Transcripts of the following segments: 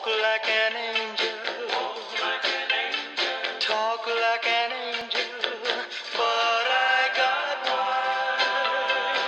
Walk like an angel. Talk like an angel. But I got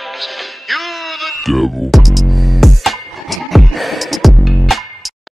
wings. You're the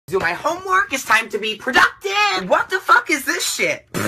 Do my homework. It's time to be productive. What the fuck is this shit? Are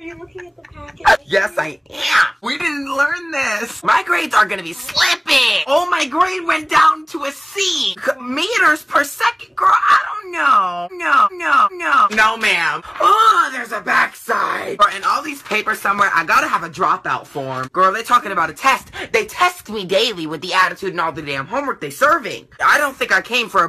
you looking at the packet? Yes, I am. We didn't learn this. My grades are gonna be slipping. Oh, my grade went down to a C. meters per second, girl. I don't know. No, no, no, no, ma'am. Oh, there's a backside. Girl, in all these papers somewhere. I gotta have a dropout form. Girl, they talking about a test. They test me daily with the attitude and all the damn homework they serving. I don't think I came for a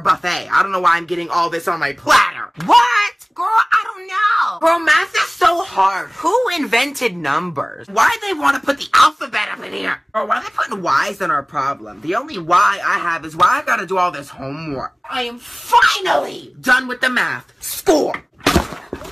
buffet. I don't know why I'm getting all this on my platter. What? Girl, I don't know. Girl, math is so hard. Who invented numbers? Why they want to put the alphabet here? Or oh, why are they putting whys in our problem? The only why I have is why I gotta do all this homework. I am finally done with the math. Score!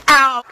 Ow!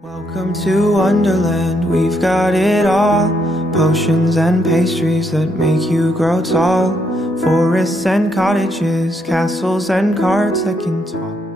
Welcome to Wonderland, we've got it all. Potions and pastries that make you grow tall. Forests and cottages, castles and cards that can talk.